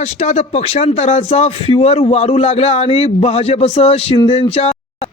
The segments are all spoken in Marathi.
महाराष्ट्रात पक्षांतराचा फ्युअर वाढू लागला आणि भाजपसह शिंदेच्या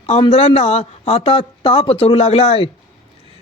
आमदारांना आता ताप चढू लागलाय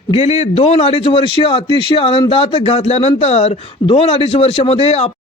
गेली दोन अडीच वर्षे अतिशय आनंदात घातल्यानंतर दोन अडीच वर्षामध्ये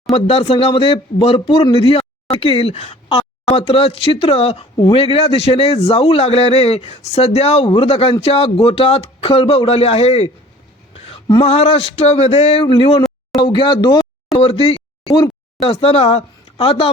मतदारसंघामध्ये भरपूर निधी देखील मात्र चित्र वेगळ्या दिशेने जाऊ लागल्याने सध्या विरोधकांच्या गोटात खळबळ उडाली आहे. महाराष्ट्रामध्ये निवडणूक अवघ्या दोन वरती असताना आता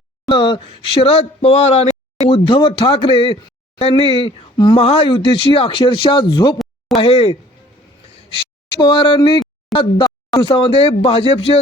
शरद पवार आणि उद्धव ठाकरे यांनी महायुतीची अक्षरशः झोप आहे. शरद पवारांनी दहा दिवसामध्ये भाजपचे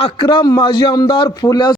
अकरा माजी आमदार फोडल्यास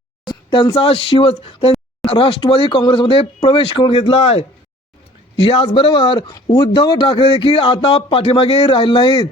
त्यांचा शिव राष्ट्रवादी काँग्रेसमध्ये प्रवेश करून घेतला आहे. याचबरोबर उद्धव ठाकरे देखील आता पाठीमागे राहिले नाहीत.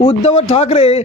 उद्धव ठाकरे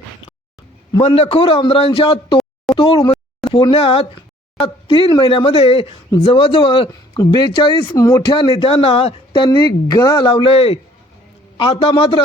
बंडखोर आमदारांच्या तो तो पुण्यात तीन महिन्यामध्ये जवळजवळ बेचाळीस मोठ्या नेत्यांना त्यांनी गळा लावले. आता मात्र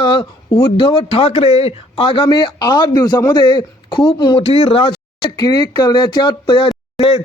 उद्धव ठाकरे आगामी आठ दिवसामध्ये खूप मोठी राजकीय खेळी करण्याच्या तयारी आहेत.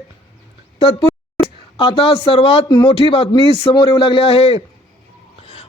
तत्पूर्वी आता सर्वात मोठी बातमी समोर येऊ लागली आहे.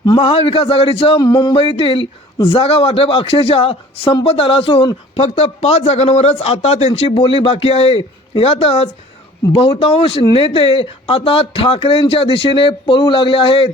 महाविकास आघाडीचं मुंबईतील जागा वाटप अक्षरशः संपत आलं असून फक्त पाच जागांवरच आता त्यांची बोली बाकी आहे. यातच बहुतांश नेते आता ठाकरेंच्या दिशेने पळू लागले आहेत.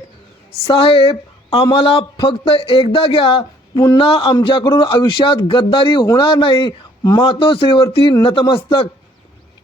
साहेब आम्हाला फक्त एकदा घ्या पुन्हा आमच्याकडून आयुष्यात गद्दारी होणार नाही मातोश्रीवरती नतमस्तक.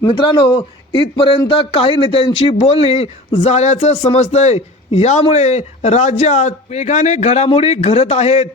मित्रांनो इथपर्यंत काही नेत्यांची बोलणी झाल्याचं समजतंय. यामुळे राज्यात वेगाने घडामोडी घडत आहेत.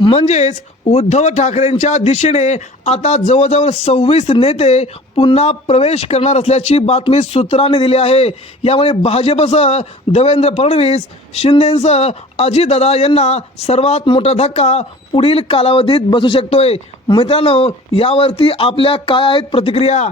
म्हणजेच उद्धव ठाकरेंच्या दिशेने आता जवळजवळ सव्वीस नेते पुन्हा प्रवेश करणार असल्याची बातमी सूत्रांनी दिली आहे. यामुळे भाजपसह देवेंद्र फडणवीस शिंदेसह अजितदादा यांना सर्वात मोठा धक्का पुढील कालावधीत बसू शकतोय. मित्रांनो यावरती आपल्या काय आहेत प्रतिक्रिया?